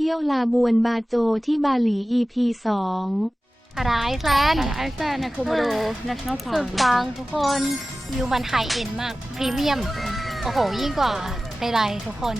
เที่ยวลาบวนบาโจที่บาหลี EP 2พาราไอซ์แลนด์ไอซ์แลนด์ในโคโมโด National สุ Park ดปังทุกคนวิวมันไฮเอ็นมาก พรีเมียม โอ้โห ยิ่งกว่าใดๆทุกคน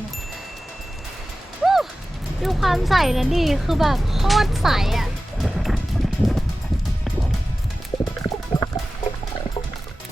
วู้ดูความใสนะดิคือแบบโคตรใสอะ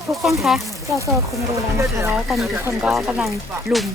ทุกคนคะ เราเจอโคโมโดแล้วนะคะแล้วตอนนี้ทุกคนก็กำลังลุม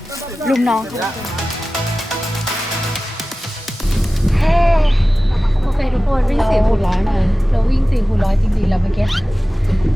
ลุมน้องค่ะโอเคทุกคนวิ่งสี่คูณร้อยมาเราวิ่งสี่คูณร้อยจริงๆแล้วเมื่อกี้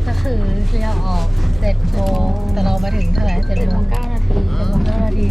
ก็คือเราออกเจ็ดโมงแต่เรามาถึงเท่าไหร่เจ็ดโมงเก้านาทีเจ็ดโมงเก้านาที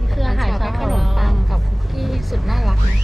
นี่คืออาหารขนมปังกับคุกกี้สุดน่ารักนะ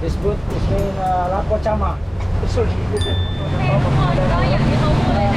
This booth is in uh, Lapo Chama. Usul. ทุกคนก็อย่างที่เขาพูดเลย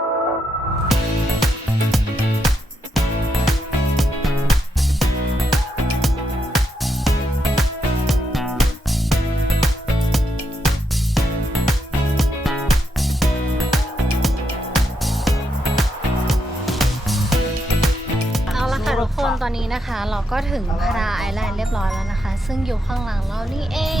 ทุกคนตอนนี้นะคะ เราก็ถึงพาราไอแลนด์เรียบร้อยแล้วนะคะ ซึ่งอยู่ข้างหลังเรานี่เอง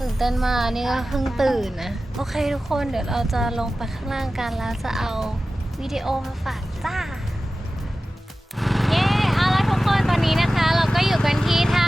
ตื่นเต้นมากนี่ก็เพิ่งตื่นนะ โอเคทุกคนเดี๋ยวเราจะลงไปข้างล่างกันแล้วจะเอาวิดีโอมาฝากจ้า เย้เอาละทุกคนตอนนี้นะคะ เราก็อยู่กันที่ท่า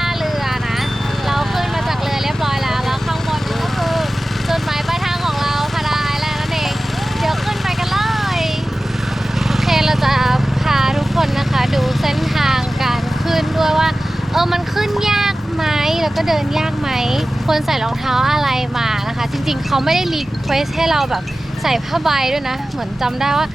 ควรใส่รองเท้าอะไรมานะคะ จริงๆ เขาไม่ได้รีเควสให้เราแบบใส่ผ้าใบด้วยนะ เหมือนจำได้ว่า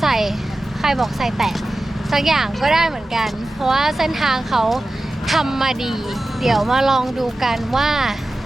ใส่ใครบอกใส่แตะสักอย่างก็ได้เหมือนกัน เพราะว่าเส้นทางเขาทำมาดี เดี๋ยวมาลองดูกันว่า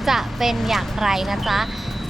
จะเป็นอย่างไรนะจ๊ะ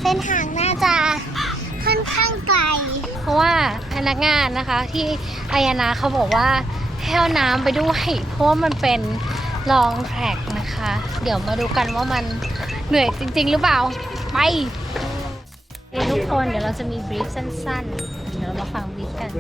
เส้นทางน่าจะค่อนข้างไกล เพราะว่าพนักงานนะคะที่อายนาเขาบอกว่าให้เอาน้ำไปด้วยเพราะว่ามันเป็น ลองแทร็กนะคะ เดี๋ยวมาดูกันว่ามันเหนื่อยจริง ๆ หรือเปล่า ไปทุกคนเดี๋ยวเราจะมีบรีฟสั้น ๆ เดี๋ยวเรามาฟังบรีฟกัน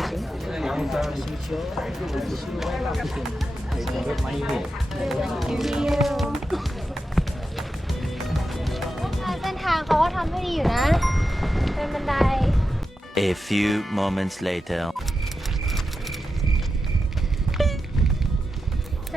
เส้นทางเขาก็ทำให้ดีอยู่นะ เป็นบันได A few moments later.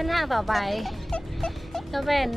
ส้นทางต่อไป ก็เป็น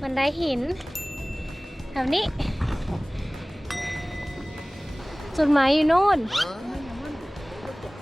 บันไดหินแบบนี้ จุดหมายอยู่โน่น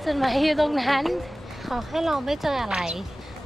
จุดหมายอยู่ตรงนั้น ขอให้เราไม่เจออะไร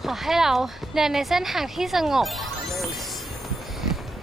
ขอให้เราเดินในเส้นทางที่สงบ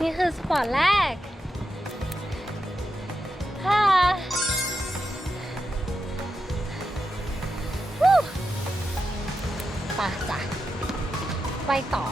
นี่คือสปอร์ตแรกฮ่า ไปต่อ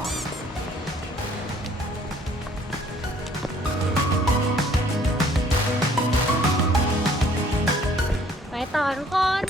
ไปต่อทุกคน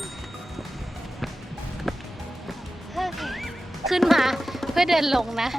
ขึ้นมาเพื่อเดินลงนะ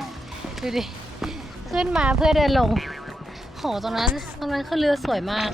ดูดิ ขึ้นมาเพื่อเดินลง โห ตรงนั้น ตรงนั้นคือเรือสวยมาก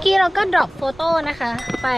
อกี้เราก็ดรอปโฟโต้นะคะ ไป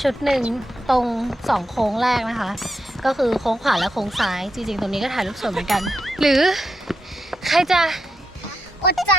ชุดหนึ่งตรงสองโค้งแรกนะคะ ก็คือโค้งขวาและโค้งซ้าย จริงๆ ตรงนี้ก็ถ่ายรูปสวยเหมือนกัน หรือใครจะอดใจ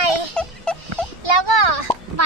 แล้วก็ไป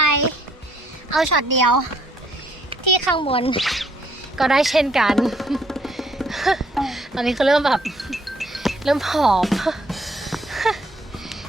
เอาช็อตเดียว ที่ข้างบนก็ได้เช่นกัน ตอนนนี้คือเริ่มแบบ เริ่มผอม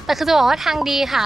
แต่คือจะบอกว่าทางดีค่ะ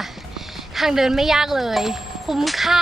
ทางเดินไม่ยากเลย คุ้มค่า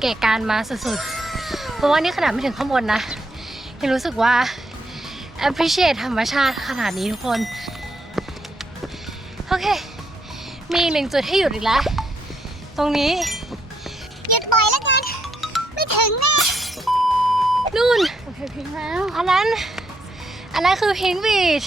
แก่การมาสุดๆ เพราะว่านี่ขนาดไม่ถึงข้างบนนะยังรู้สึกว่า appreciate ธรรมชาติขนาดนี้ทุกคน โอเค มีอีกหนึ่งจุดให้หยุดอีกแล้ว ตรงนี้ หยุดบ่อยแล้วกัน ไม่ถึงแน่นู่นอันนั้น อันนั้นคือพิงบีช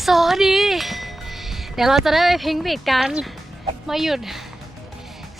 โซดี เดี๋ยวเราจะได้ไปพิงบีชกัน มาหยุด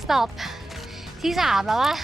stop ที่สามแล้ววะ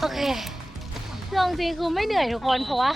โอเคลองจริงคือไม่เหนื่อยทุกคนเพราะว่า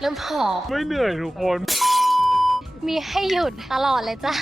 เริ่มผอมไม่เหนื่อยทุกคน มีให้หยุดตลอดเลยจ้า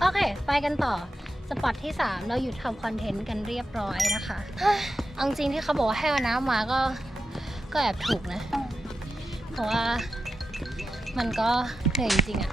โอเค ไปกันต่อ สปอตที่ 3 เราหยุดทำคอนเทนต์กันเรียบร้อยนะคะเฮ้ยเอาจริงที่เขาบอกว่าให้เอาน้ำมาก็ ก็แอบถูกนะ เพราะว่ามันก็เหนื่อยจริงๆอะ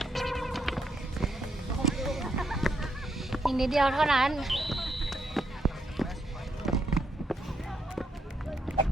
อีกนิดเดียวเท่านั้น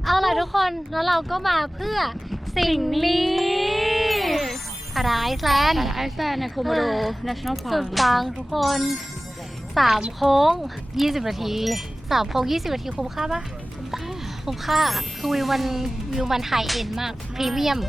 เอาล่ะทุกคนแล้วเราก็มาเพื่อสิ่งนี้พาราไอซ์แลนด์ไอซ์แลนด์ในโคโมโด National สุด Park ปังทุกคนสามโค้ง 20 นาทีสามโค้ง 20 นาทีคุ้มค่าปะคุ้มค่าคุ้มค่าคือวิวมันวิวมันไฮเอ็นมาก พรีเมียม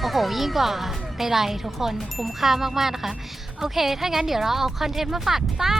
โอ้โห ยิ่งกว่าใดๆทุกคนคุ้มค่ามากๆนะคะ โอเค ถ้างั้นเดี๋ยวเราเอาคอนเทนต์มาฝากจ้า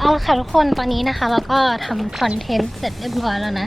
เอาละค่ะทุกคนตอนนี้นะคะเราก็ทำคอนเทนต์เสร็จเรียบร้อยแล้วนะ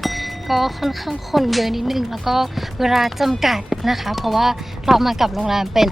ก็ค่อนข้างคนเยอะนิดนึง แล้วก็เวลาจำกัดนะคะ เพราะว่าเรามากับโรงแรมเป็น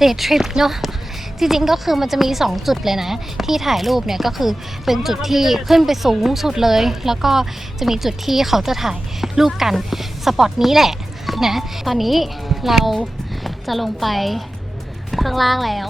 day trip เนาะจริงๆก็คือมันจะมี 2 จุดเลยนะ ที่ถ่ายรูปเนี่ยก็คือเป็นจุดที่ขึ้นไปสูงสุดเลย แล้วก็จะมีจุดที่เขาจะถ่ายรูปกันสปอตนี้แหละ นะ ตอนนี้เราจะลงไปข้างล่างแล้ว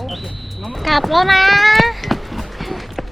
กลับแล้วนะ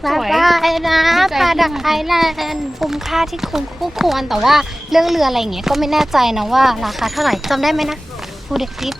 สบายวยบายนะดีใจปลาดักที่มาไอแลนด์คุ้มค่าที่คุ้มคู่ควร แต่ว่าเรื่องเรืออะไรอย่างเงี้ยก็ไม่แน่ใจนะว่าราคาเท่าไหร่จำได้ไหมนะฟูเด็กทิป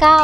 เก้า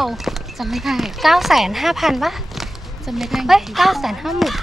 จำไม่ได้เก้าแสนห้าพันปะจำไม่ได้เฮ้ยเก้าแสนห้าหมื่น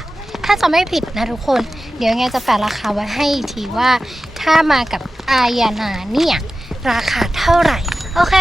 ถ้าจะไม่ผิดนะทุกคน เดี๋ยวยังไงจะแปะราคาไว้ให้อีกทีว่าถ้ามากับอายานาเนี่ย ราคาเท่าไหร่ โอเค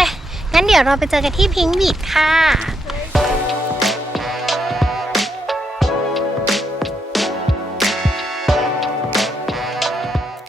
งั้นเดี๋ยวเราไปเจอกันที่พิงค์บีชค่ะ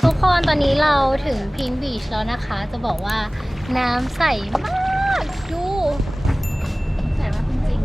ทุกคนตอนนี้เราถึงพิงค์บีชแล้วนะคะ จะบอกว่าน้ำใสมากดูใสมากจริง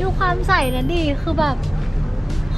ดูความใสนะดิคือแบบ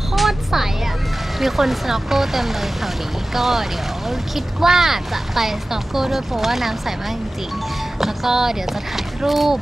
โคตรใสอะ่ะ มีคนสโนว์โก้เต็มเลยแถวนี้ก็เดี๋ยวคิดว่าจะไปสโนว์โก้ด้วยเพราะว่าน้ำใสมากจริงๆ แล้วก็เดี๋ยวจะถ่ายรูป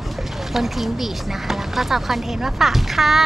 บนพิงค์บีชนะคะ แล้วก็จะเอาคอนเทนต์มาฝากค่ะ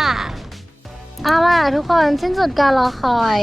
เอาล่ะทุกคนสิ้นสุดการรอคอย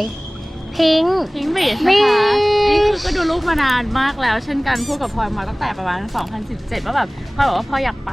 พิงค์พิงบีชบีนะคะชนี่คือก็ดูรูปมานานมากแล้ว เช่นกันพูดกับพลอยมาตั้งแต่ประมาณ 2017 ว่าแบบพลอยบอกว่าพลอยอยากไป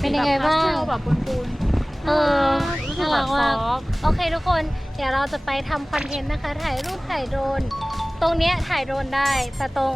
เป็นยังไงบ้าง แบบพสเทลแบบปูนเออๆน่า รักมากซอฟต์โอเคทุกคนเดี๋ยวเราจะไปทำคอนเทนต์นะคะ ถ่ายรูปถ่ายโดรนตรงเนี้ยถ่ายโดรนได้ แต่ตรง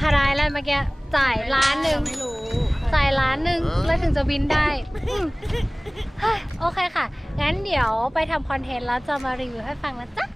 ฮารายแล้วเมื่อกี้จ่ายล้านหนึ่งไม่รู้จ่ายล้านหนึ่งแล้วถึงจะบินได้อืมเฮ้ยโอเคค่ะ งั้นเดี๋ยวไปทำคอนเทนต์แล้วจะมารีวิวให้ฟังนะจ๊ะ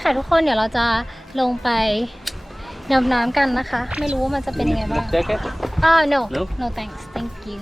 คค่ะทุกคนเดี๋ยวเราจะลงไปดำน้ำกันนะคะ ไม่รู้ว่ามันจะเป็นยังไงบ้าง Jacket? อ่า no No? no thanks thank you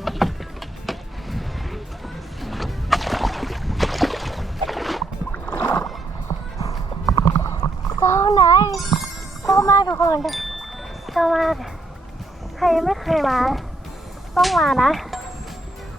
so nice ชอบมากทุกคนชอบมาก ใครยังไม่เคยมา ต้องมานะ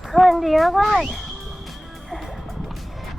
คืนดีมาก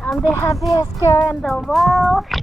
I'm the happiest girl in the world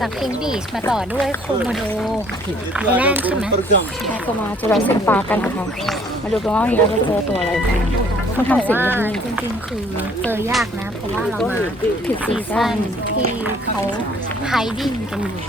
จากพิงบีชมาต่อด้วยโคโมโดไอแลนด์ใช่ไหมเราก็มาจุฬาศิลปากันนะคะ มาดูกันว่าวันนี้เราจะเจอตัวอะไรบ้างเขาทำสิ่งที่นี่จริงๆคือเจอยากนะ เพราะว่าเรามาถึงซีซั่นที่เขาไฮดิ้งกันอยู่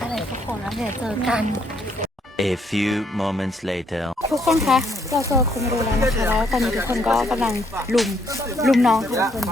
ก็เลยทุกคนแล้วเดี๋ยวเจอกัน A few moments later. ทุกคนคะ เราเจอคุณรู้แล้วนะคะ แล้วตอนนี้ทุกคนก็กำลังลุม ลุมน้องทุกคน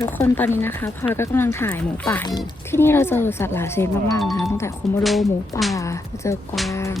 ทุกคนตอนนี้นะคะพลอยก็กำลังถ่ายหมูป่าอยู่ ที่นี่เราเจอสัตว์หลายชนิดมากๆนะคะตั้งแต่โคโมโดหมูป่า เราเจอกวาง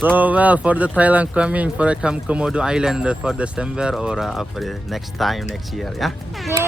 So well for the Thailand coming for a come Komodo Island for December or uh, for the next time next year yeah เย้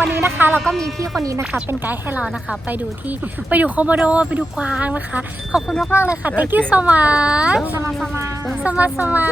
วันนี้นะคะเราก็มีพี่คนนี้นะคะ เป็นไกด์ให้เรานะคะ ไปดูที่ไปดูโคโมโดไปดูกวางนะคะ ขอบคุณมากๆเลยค่ะ thank you so much สมาสมาสมาสมา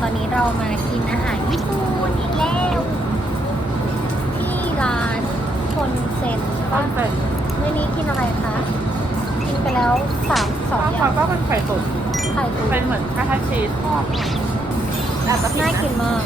ตอนนี้เรามากินอาหารญี่ปุ่นอีกแล้วที่ร้านคนเซนบ้านเมื่อนี้กินอะไรคะกิน ไปแล้วสามสองอย่างก็เป็นไข่ตุ๋นไข่ตุ๋นเป็นเหมือนกระทะชีสทอดน่ากินมาก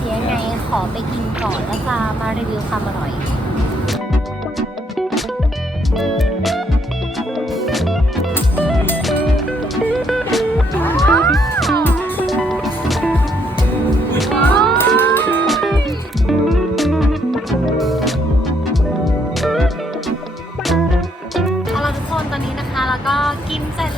เดี๋ยวยังไงขอไปกินก่อนแล้วจะมารีวิวความอร่อย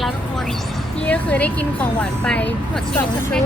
แล้วทุกคนพี่ก็คือได้กินของหวานไปหมดสองชุด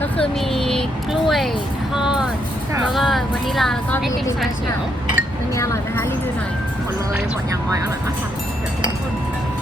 ก็คือมีกล้วยทอดแล้วก็วานิลาแล้วก็มีลิมเขียวอันนี้อร่อยไหมคะรีวิวหน่อยหมดเลยหมดอย่างออยอร่อยมากค่ะ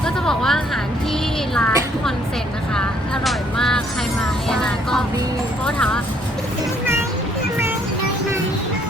ก็จะบอกว่าอาหารที่ร้านคอนเซ็ปต์นะคะ อร่อยมากใครมาเนี่ยนะก็ดีเพราะว่าถามว่า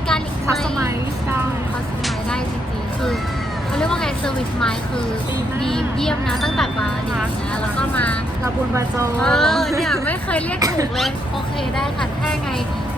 การอีกคัสตอม เาเรียกว่าไงเซอร์วิสไมค์คือดีเยี่ยมนะตั้งแต่มาดีนะแล้วก็มากระบุนบาโจเออเนี่ยไม่เคยเรียกถูกเลยโอเคได้ค่ะแค่ไง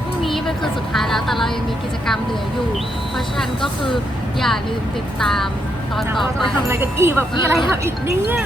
พรุ่งนี้เป็นคือสุดท้ายแล้วแต่เรายังมีกิจกรรมเหลืออยู่ เพราะฉะนั้นก็คืออย่าลืมติดตามตอนต่อไปทำอะไรกันอีกแบบมีอะไรทำอีกเนี่ย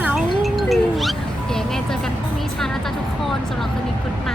เดี๋ยวไงเจอกันพรุ่งนี้เช้านะจ๊ะทุกคนสำหรับคืนนี้คุณไหน